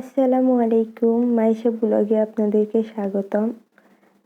আসসালামু আলাইকুম, মাইশা ব্লগে আপনাদেরকে স্বাগতম।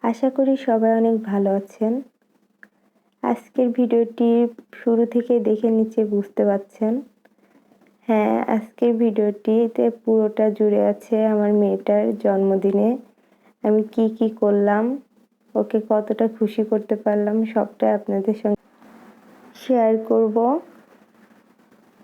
আশা করি সবাই অনেক ভালো আছেন। আজকের ভিডিওটি শুরু থেকে দেখে নিচে বুঝতে পাচ্ছেন হ্যাঁ আজকের ভিডিওটিতে পুরোটা জুড়ে আছে আমার মেয়েটার জন্মদিনে। আমি কি কি করলাম, ওকে কতটা খুশি করতে পারলাম, সবটাই আপনাদের সঙ্গে শেয়ার করব।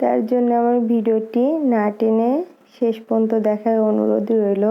তার জন্য আমার ভিডিওটি না টেনে শেষ পর্যন্ত দেখার অনুরোধ রইল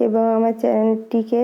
এবং আমার চ্যানেলটিকে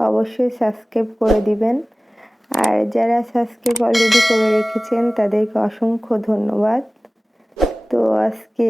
অবশ্যই সাবস্ক্রাইব করে দিবেন। আর যারা সাবস্ক্রাইব অলরেডি করে রেখেছেন, তাদেরকে অসংখ্য ধন্যবাদ। তো আজকে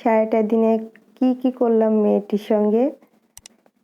সারাটা দিনে কি কি করলাম মেয়েটির সঙ্গে?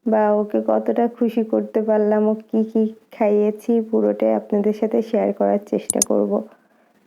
বা ওকে কতটা খুশি করতে পারলাম? ও কী কী খাইয়েছি? পুরোটাই আপনাদের সাথে শেয়ার করার চেষ্টা করব।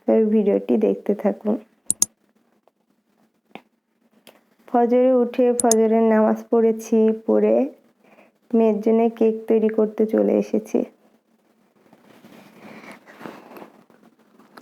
তবে ভিডিওটি দেখতে থাকুন। ফজরে উঠে ফজরের নামাজ পড়েছি, পড়ে মেয়ের জন্য কেক তৈরি করতে চলে এসেছি।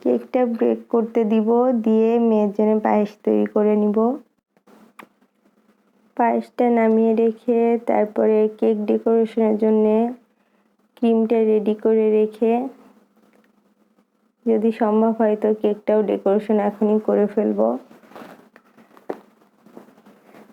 কেকটা ব্রেক করতে দিব, দিয়ে মেয়ের জন্য পায়েস তৈরি করে নিব। পায়েসটা নামিয়ে রেখে তারপরে কেক ডেকোরেশনের জন্য ক্রিমটা রেডি করে রেখে, যদি সম্ভব হয় তো কেকটাও ডেকোরেশন এখনই করে ফেলব।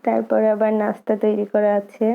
তারপরে আবার নাস্তা তৈরি করা আছে।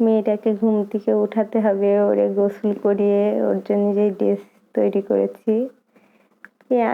মেয়েটাকে ঘুম থেকে উঠাতে হবে, ওরে গোসল করিয়ে ওর জন্য যে ড্রেস তৈরি করেছি।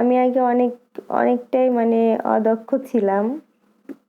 আমি আগে অনেক, অনেকটাই মানে অদক্ষ ছিলাম।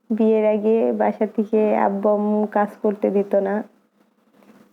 বিয়ের আগে বাসা থেকে আব্বু কাজ করতে দিত না।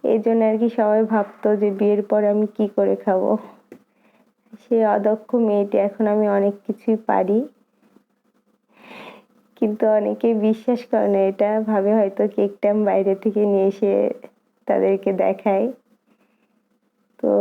এই জন্য আর কি সবাই ভাবতো যে বিয়ের পর আমি কি করে খাব। সে অদক্ষ মেয়েটি, এখন আমি অনেক কিছুই পারি। কিন্তু অনেকে বিশ্বাস করে না, এটা ভাবে হয়তো কেকটা আমি বাইরে থেকে নিয়ে এসে তাদেরকে দেখাই। তো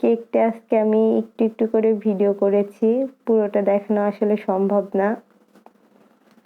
কেকটা আজকে আমি একটু একটু করে ভিডিও করেছি, পুরোটা দেখানো আসলে সম্ভব না।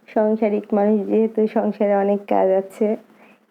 সংসারিক মানুষ যেহেতু সংসারে অনেক কাজ আছে,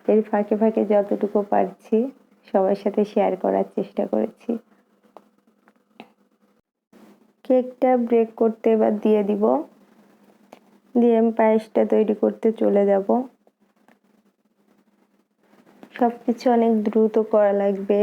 এর ফাঁকে ফাঁকে যতটুকু পারছি সবার সাথে শেয়ার করার চেষ্টা করেছি। কেকটা ব্রেক করতে এবার দিয়ে দিব। দিয়ে আমি পায়েসটা তৈরি করতে চলে যাব। সব কিছু অনেক দ্রুত করা লাগবে,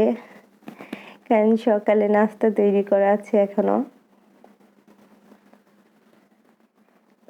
কারণ সকালে নাস্তা তৈরি করা আছে এখনও।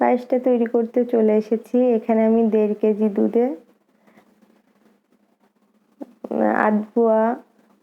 পায়েসটা তৈরি করতে চলে এসেছি, এখানে আমি দেড় কেজি দুধে আধ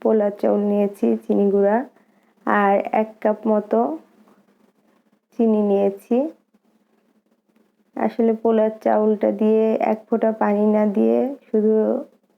পোলা চাউল নিয়েছি, চিনি গুঁড়া, আর এক কাপ মতো চিনি নিয়েছি। আসলে পোলার চাউলটা দিয়ে এক ফোঁটা পানি না দিয়ে শুধু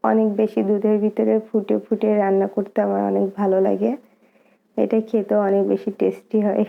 অনেক বেশি দুধের ভিতরে ফুটে ফুটে রান্না করতে আমার অনেক ভালো লাগে। এটা খেতেও অনেক বেশি টেস্টি হয়।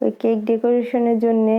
ওই কেক ডেকোরেশনের জন্যে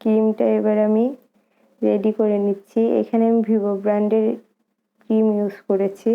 ক্রিমটা এবার আমি রেডি করে নিচ্ছি। এখানে আমি ভিভো ব্র্যান্ডের ক্রিম ইউজ করেছি।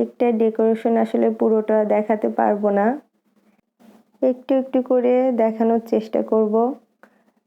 কেকটার ডেকোরেশন আসলে পুরোটা দেখাতে পারব না। একটু একটু করে দেখানোর চেষ্টা করব।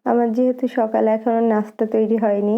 আমার যেহেতু সকালে এখনও নাস্তা তৈরি হয়নি,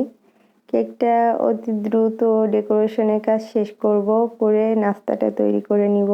কেকটা অতি দ্রুত ডেকোরেশনের কাজ শেষ করব, করে নাস্তাটা তৈরি করে নিব।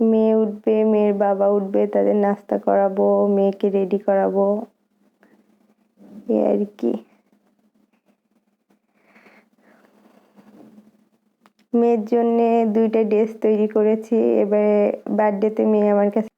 মেয়ে উঠবে, মেয়ের বাবা উঠবে, তাদের নাস্তা করাবো, মেয়েকে রেডি করাবো। এ আর কি। মেয়ের জন্য দুইটা ড্রেস তৈরি করেছি। এবারে বার্থডেতে মেয়ে আমার কাছে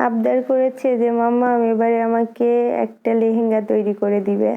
আবদার করেছে যে, মাম্মা এবারে আমাকে একটা লেহেঙ্গা তৈরি করে দিবে।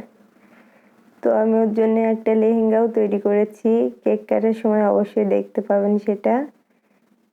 তো আমি ওর জন্য একটা লেহেঙ্গাও তৈরি করেছি। কেক কাটার সময় অবশ্যই দেখতে পাবেন সেটা।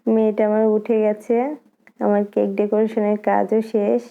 মেয়েটা আমার উঠে গেছে। আমার কেক ডেকোরেশনের কাজও শেষ।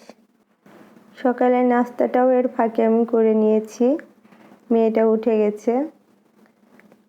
সকালে নাস্তাটাও এর ফাঁকে আমি করে নিয়েছি। মেয়েটা উঠে গেছে।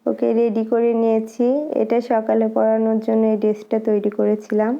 ওকে রেডি করে নিয়েছি। এটা সকালে পরানোর জন্য এই ড্রেসটা তৈরি করেছিলাম।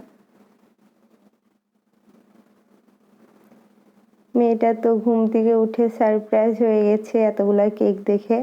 মেয়েটা তো ঘুম থেকে উঠে সারপ্রাইজ হয়ে গেছে এতগুলা কেক দেখে।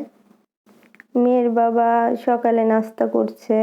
মেয়ের বাবা সকালে নাস্তা করছে।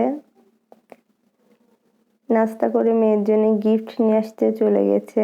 নাস্তা করে মেয়ের জন্য গিফট নিয়ে আসতে চলে গেছে।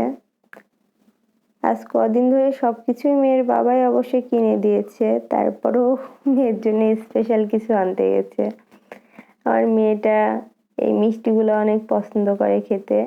আজ কদিন ধরে সব কিছুই মেয়ের বাবাই অবশ্যই কিনে দিয়েছে, তারপরেও মেয়ের জন্য স্পেশাল কিছু আনতে গেছে। আমার মেয়েটা এই মিষ্টিগুলো অনেক পছন্দ করে খেতে।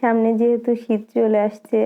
সামনে যেহেতু শীত চলে আসছে,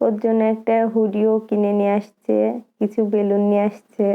ওর জন্য একটা হুডিও কিনে নিয়ে আসছে, কিছু বেলুন নিয়ে আসছে।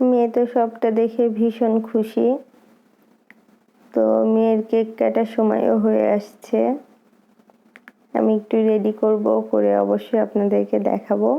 মেয়ে তো সবটা দেখে ভীষণ খুশি। তো মেয়ের কেক কাটার সময়ও হয়ে আসছে। আমি একটু রেডি করব, করে অবশ্যই আপনাদেরকে দেখাবো।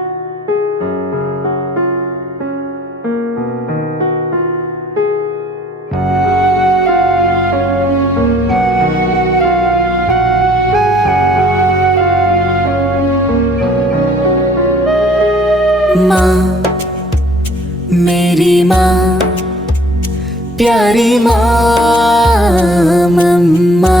प्यारी माँ मम्मा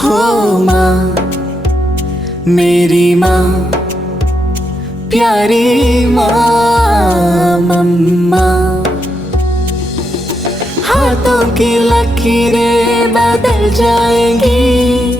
हो माँ, मेरी माँ, प्यारी माँ मम्मा हाथों की लकीरें बदल जाएँगी,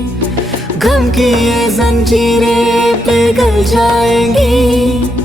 गम की ये जंजीरें पिघल जाएँगी।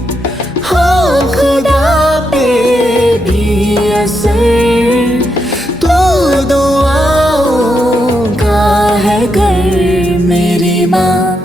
माँ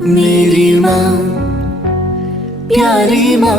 मेरी माँ, प्यारी माँ,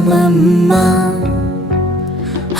मम्मा,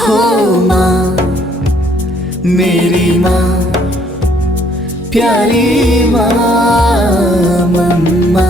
हो माँ, मेरी माँ, प्यारी माँ, मम्मा।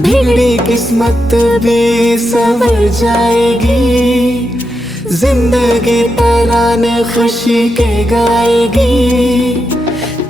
बिगड़ी किस्मत भी संवर जाएगी। ज़िंदगी तराने खुशी के गाएगी।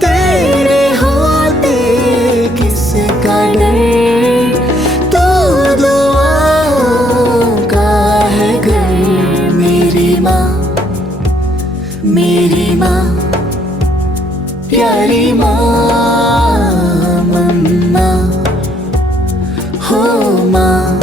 तेरे होते किसका डर? तो दुआओं का है घर मेरी माँ मेरी माँ, प्यारी माँ, मम्मा, हो माँ,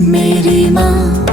मेरी माँ।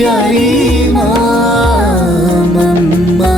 प्यारी माँ मम्मा।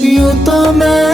You're the man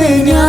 enseñar.